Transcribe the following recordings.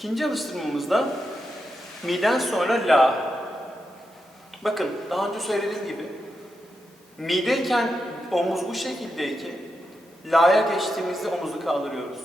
İkinci alıştırmamızda mi'den sonra la. Bakın daha önce söylediğim gibi mideyken omuz bu şekildeyken la'ya geçtiğimizde omuzu kaldırıyoruz.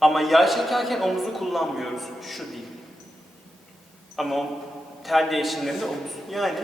Ama yağ çekerken omuzu kullanmıyoruz. Şu değil. Ama o tel değişimlerinde omuz. Yani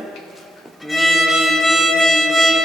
mi mi mi mi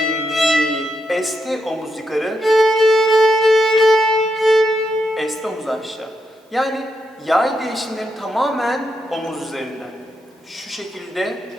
mi mi esti omuz yukarı esti omuz aşağı. Yani yay değişimleri tamamen omuz üzerinden. Şu şekilde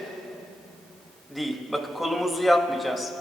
değil. Bakın kolumuzu yapmayacağız.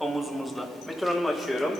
Omuzumuzla. Metronomu açıyorum.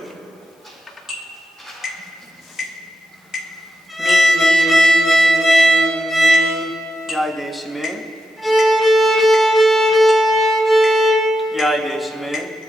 Mi mi mi mi mi mi yay değişimi. Yay değişimi.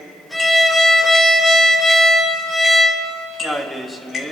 Yay değişimi.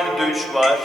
normal bir dönüş var.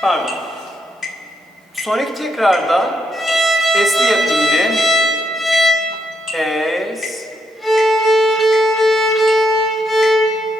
Pardon. Sonraki tekrarda S'li yapayım yine. Es.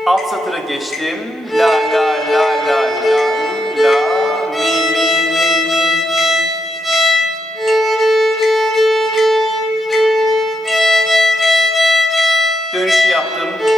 Alt satıra geçtim. La la la la la. La mi mi mi mi. Dönüşü yaptım.